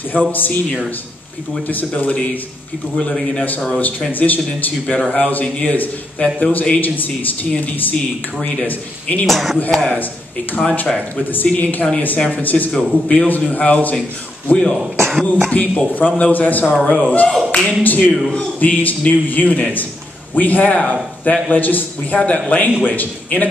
to help seniors, people with disabilities, people who are living in SROs transition into better housing is that those agencies, TNDC, Caritas, anyone who has a contract with the City and County of San Francisco who builds new housing will move people from those SROs into these new units. We have that legis- we have that language in a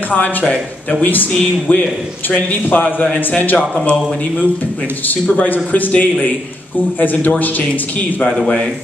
contract that we see with Trinity Plaza and Sangiacomo when he moved Supervisor Chris Daly, who has endorsed James Keys, by the way.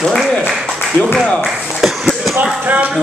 Go ahead. Feel proud.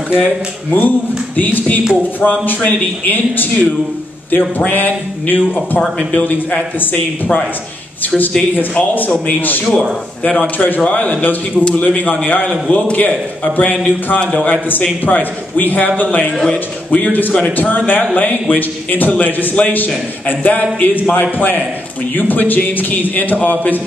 Okay? Move these people from Trinity into their brand new apartment buildings at the same price. Chris Daly has also made oh, sure that on Treasure Island, those people who are living on the island will get a brand new condo at the same price. We have the language. We are just going to turn that language into legislation. And that is my plan. When you put James Keys into office,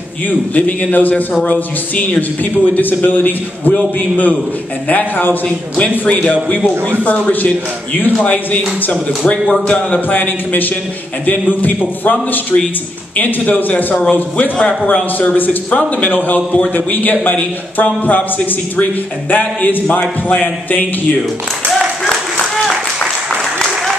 you living in those SROs, you seniors, you people with disabilities will be moved. And that housing, when freed up, we will refurbish it, utilizing some of the great work done on the Planning Commission, and then move people from the streets into those SROs with wraparound services from the Mental Health Board that we get money from Prop 63. And that is my plan. Thank you.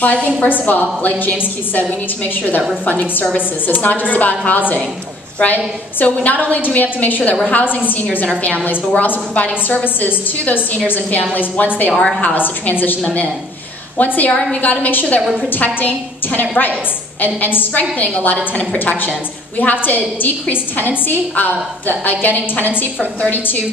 Well, I think first of all, like James Key said, we need to make sure that we're funding services. It's not just about housing, right? So not only do we have to make sure that we're housing seniors and our families, but we're also providing services to those seniors and families once they are housed to transition them in. Once they are, and we got to make sure that we're protecting tenant rights and, and strengthening a lot of tenant protections. We have to decrease tenancy, uh, the, uh, getting tenancy from 32,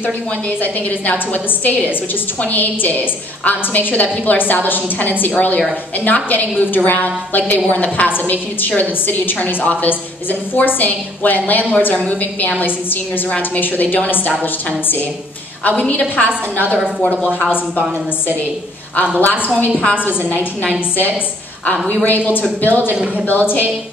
31 days, I think it is now, to what the state is, which is 28 days, um, to make sure that people are establishing tenancy earlier and not getting moved around like they were in the past, and making sure that the city attorney's office is enforcing when landlords are moving families and seniors around to make sure they don't establish tenancy. Uh, we need to pass another affordable housing bond in the city. Um, the last one we passed was in 1996. Um, we were able to build and rehabilitate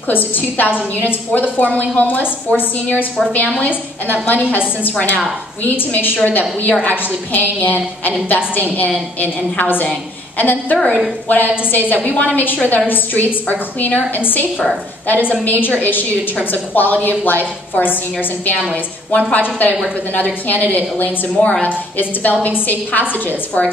close to 2,000 units for the formerly homeless, for seniors, for families, and that money has since run out. We need to make sure that we are actually paying in and investing in, in, in housing. And then third, what I have to say is that we want to make sure that our streets are cleaner and safer. That is a major issue in terms of quality of life for our seniors and families. One project that I worked with another candidate, Elaine Zamora, is developing safe passages for our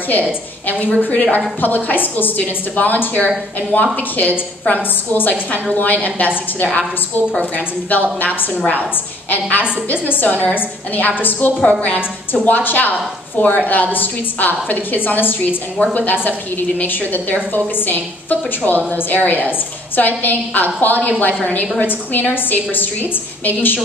kids. And we recruited our public high school students to volunteer and walk the kids from schools like Tenderloin and Bessie to their after school programs and develop maps and routes. And ask the business owners and the after school programs to watch out for uh, the streets, uh, for the kids on the streets and work with SFPD to make sure that they're focusing foot patrol in those areas. So I think uh, quality of life in our neighborhoods, cleaner, safer streets, making sure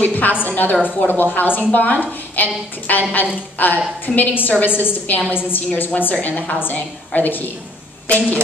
we pass another affordable housing bond, and, and, and uh, committing services to families and seniors once they're in the housing are the key. Thank you.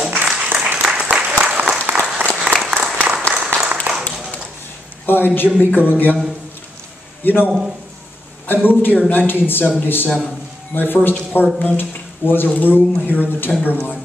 Hi, Jim Meko again. You know, I moved here in 1977. My first apartment was a room here in the Tenderloin,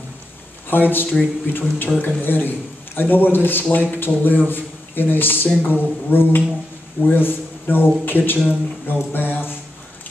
Hyde Street between Turk and Eddy. I know what it's like to live in a single room with no kitchen, no bath.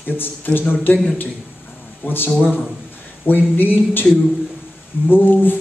It's, there's no dignity whatsoever. We need to move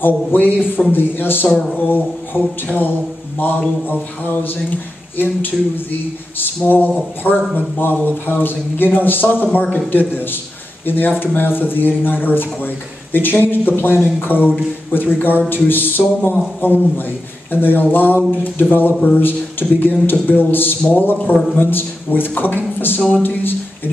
away from the SRO hotel model of housing into the small apartment model of housing. You know, South of Market did this in the aftermath of the 89 earthquake. They changed the planning code with regard to SOMA only, and they allowed developers to begin to build small apartments with cooking facilities and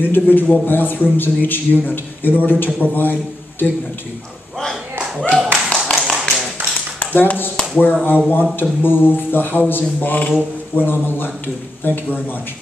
individual bathrooms in each unit in order to provide dignity. Okay. That's where I want to move the housing model when I'm elected. Thank you very much.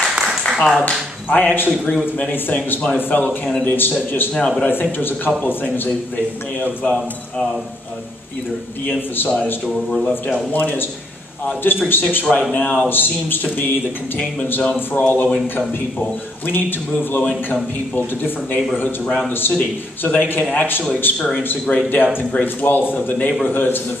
Uh, I actually agree with many things my fellow candidates said just now, but I think there's a couple of things they, they may have um, uh, uh, either de-emphasized or, or left out. One is uh, District 6 right now seems to be the containment zone for all low-income people. We need to move low-income people to different neighborhoods around the city so they can actually experience the great depth and great wealth of the neighborhoods and the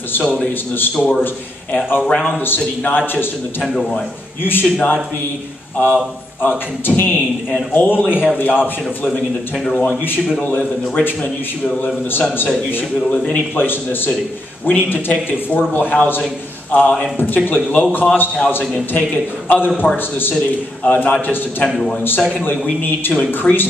facilities and the stores uh, around the city, not just in the Tenderloin. You should not be uh, uh, contained and only have the option of living in the Tenderloin. You should be able to live in the Richmond. You should be able to live in the Sunset. You should be able to live any place in this city. We need to take the affordable housing uh, and particularly low-cost housing and take it other parts of the city, uh, not just to Tenderloin. Secondly, we need to increase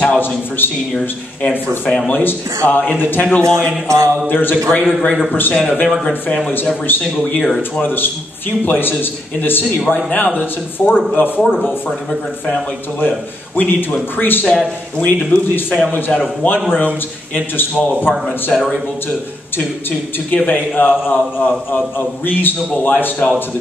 housing for seniors and for families. Uh, in the Tenderloin, uh, there's a greater, greater percent of immigrant families every single year. It's one of the few places in the city right now that's affordable for an immigrant family to live. We need to increase that, and we need to move these families out of one rooms into small apartments that are able to to, to, to give a, a, a, a reasonable lifestyle to the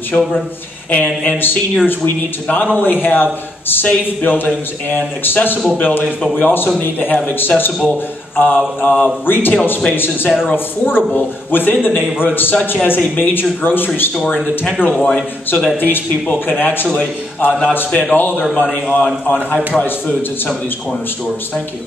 children. And, and seniors, we need to not only have safe buildings and accessible buildings, but we also need to have accessible uh, uh, retail spaces that are affordable within the neighborhood, such as a major grocery store in the Tenderloin, so that these people can actually uh, not spend all of their money on, on high priced foods at some of these corner stores. Thank you.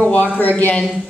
Deborah Walker again.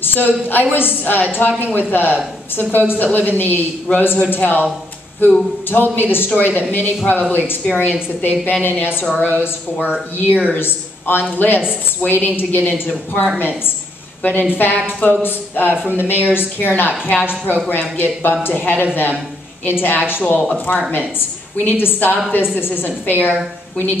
So I was uh, talking with uh, some folks that live in the Rose Hotel who told me the story that many probably experienced that they've been in SROs for years on lists waiting to get into apartments. But in fact, folks uh, from the mayor's Care Not Cash program get bumped ahead of them into actual apartments. We need to stop this. This isn't fair. We need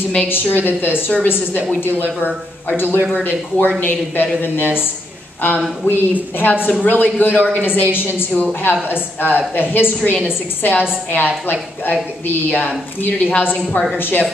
to make sure that the services that we deliver are delivered and coordinated better than this. Um, we have some really good organizations who have a, uh, a history and a success at like uh, the um, Community Housing Partnership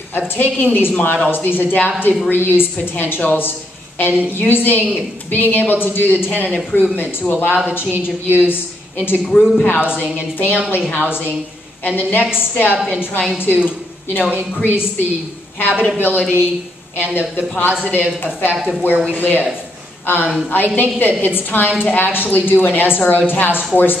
of taking these models, these adaptive reuse potentials, and using, being able to do the tenant improvement to allow the change of use into group housing and family housing and the next step in trying to, you know, increase the habitability and the, the positive effect of where we live. Um, I think that it's time to actually do an SRO task force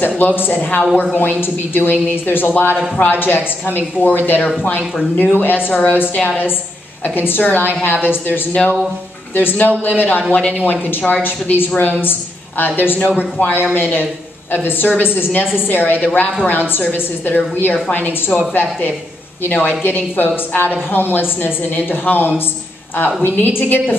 that looks at how we're going to be doing these. There's a lot of projects coming forward that are applying for new SRO status. A concern I have is there's no there's no limit on what anyone can charge for these rooms. Uh, there's no requirement of of the services necessary, the wraparound services that are, we are finding so effective, you know, at getting folks out of homelessness and into homes. Uh, we need to get the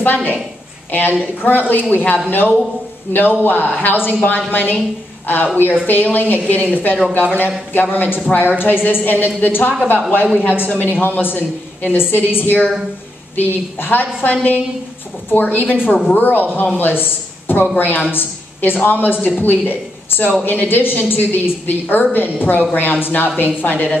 funding. And currently we have no, no uh, housing bond money. Uh, we are failing at getting the federal government, government to prioritize this. And the, the talk about why we have so many homeless in, in the cities here, the HUD funding for, for even for rural homeless programs is almost depleted. So in addition to these, the urban programs not being funded at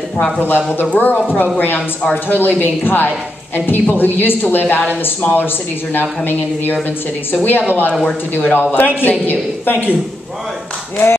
the proper level, the rural programs are totally being cut and people who used to live out in the smaller cities are now coming into the urban cities. So we have a lot of work to do at all levels. Thank you. Thank you. Thank you. Right. Yeah.